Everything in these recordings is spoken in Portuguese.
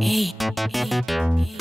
Hey, ey, ey, ey, ey,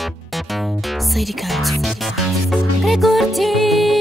ey, ey,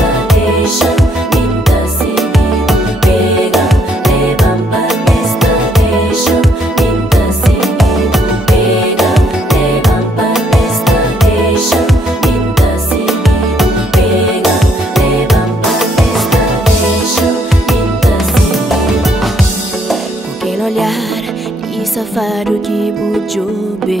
Safado safado tipo Jober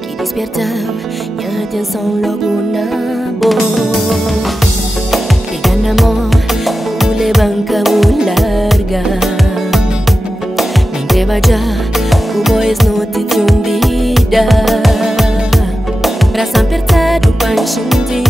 Que desperta minha atenção logo na boca. Pega na mão, levanta banca, larga. Nem treba já, o boys não te um vida Braço apertado, panchim de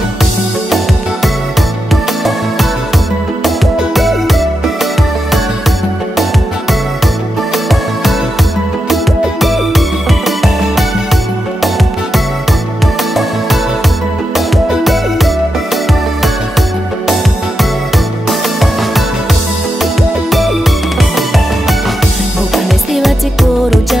sicuro già.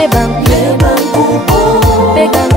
lebang lebang upo pegang